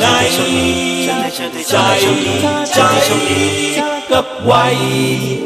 ไหนใจใจกับไว้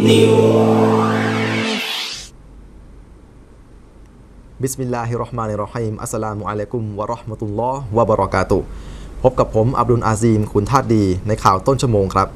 นิว بسم الله الرحمن الرحيم السلام عليكم ورحمة الله وبركاته พบกับผม อับดุลอาซีม คุณทาดดี ในข่าวต้นชั่วโมงครับ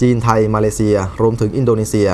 จีนไทย มาเลเซีย รวมถึงอินโดนีเซีย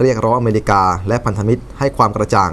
เรียกร้องอเมริกา และพันธมิตรให้ความกระจ่าง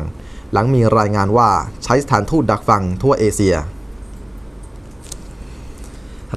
หลังมีรายงานว่าใช้สถานทูตดักฟังทั่วเอเชีย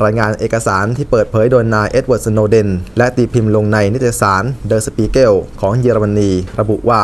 รายงานเอกสารที่เปิดเผยโดยนายเอ็ดเวิร์ดสโนเดนและตีพิมพ์ลงในนิตยสาร Der Spiegel ของเยอรมนี ระบุว่า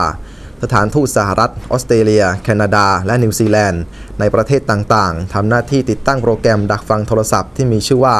สถานทูตสหรัฐ ออสเตรเลีย แคนาดา และนิวซีแลนด์ ในประเทศต่างๆ ทำหน้าที่ติดตั้งโปรแกรมดักฟังโทรศัพท์ที่มีชื่อว่า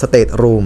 State Room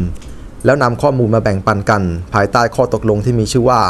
แล้วนำข้อมูลมาแบ่งปันกัน ภายใต้ข้อตกลงที่มีชื่อว่า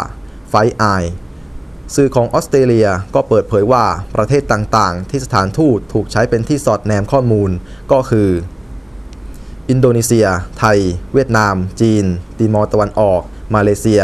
Five Eyes สื่อของออสเตรเลียก็เปิดเผยว่าประเทศต่างๆ ที่สถานทูตถูกใช้เป็นที่สอดแนมข้อมูล ก็คือ อินโดนีเซีย ไทย เวียดนาม จีน ติมอร์ตะวันออก มาเลเซีย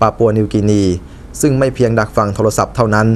ปาปัวนิวกินี ซึ่งไม่เพียงดักฟังโทรศัพท์เท่านั้น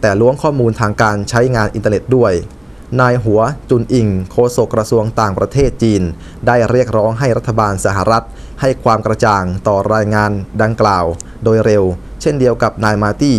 แต่ล้วงข้อมูลทางการใช้งานอินเทอร์เน็ตด้วย นายหัวชุนอิง โฆษกกระทรวงต่างประเทศจีน ได้เรียกร้องให้รัฐบาลสหรัฐ ให้ความกระจ่างต่อรายงานดังกล่าว โดยเร็ว เช่นเดียวกับนายมาตี้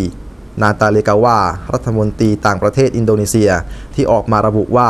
นาตาเลกาวารัฐมนตรีต่างประเทศอินโดนีเซีย ที่ออกมาระบุว่า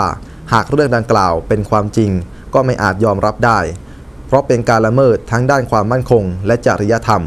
หากเรื่องดังกล่าวเป็นความจริง ก็ไม่อาจยอมรับได้ เพราะเป็นการละเมิดทั้งด้านความมั่นคง และจริยธรรม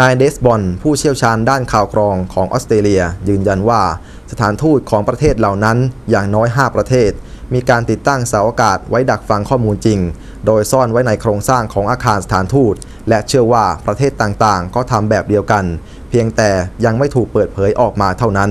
นายเดสบอนผู้เชี่ยวชาญด้านข่าวกรองของออสเตรเลีย ยืนยันว่าสถานทูตของประเทศเหล่านั้นอย่างน้อย 5 ประเทศ มีการติดตั้งเสาอากาศไว้ดักฟังข้อมูลจริง โดยซ่อนไว้ในโครงสร้างของอาคารสถานทูต และเชื่อว่าประเทศต่างๆ ก็ทำแบบเดียวกัน เพียงแต่ยังไม่ถูกเปิดเผยออกมาเท่านั้น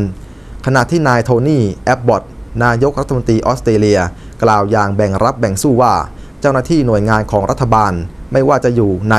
ขณะที่นายโทนี่แอบบอตนายกรัฐมนตรีออสเตรเลีย กล่าวอย่างแบ่งรับแบ่งสู้ว่า เจ้าหน้าที่หน่วยงานของรัฐบาลไม่ว่าจะอยู่ใน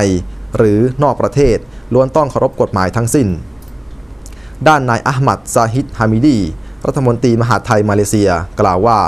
หรือนอกประเทศล้วนต้องเคารพกฎหมายทั้งสิ้น ด้านนายอัลมัดซาฮิดฮามิดี รัฐมนตรีมหาดไทยมาเลเซีย กล่าวว่า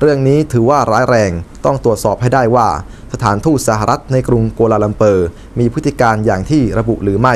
เรื่องนี้ถือว่าร้ายแรงต้องตรวจสอบให้ได้ว่า สถานทูตสหรัฐในกรุงกัวลาลัมเปอร์ มีพฤติการณ์อย่างที่ระบุหรือไม่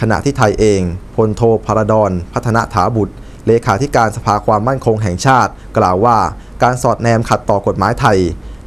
ขณะที่ไทยเองพลโทพารดอนพัฒนาถาบุตร เลขาธิการสภาความมั่นคงแห่งชาติ กล่าวว่าการสอดแนมขัดต่อกฎหมายไทย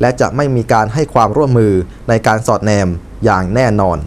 และจะไม่มีการให้ความร่วมมือในการสอดแนมอย่างแน่นอน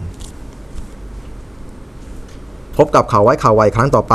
พบกับข่าวไว้ข่าวไวครั้งต่อไป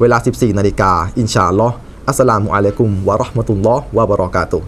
เวลา 14 นาฬิกา อินชาลออัสสลามุอะลัยกุม วะราะห์มะตุลลอฮ์วะบะเราะกาตุ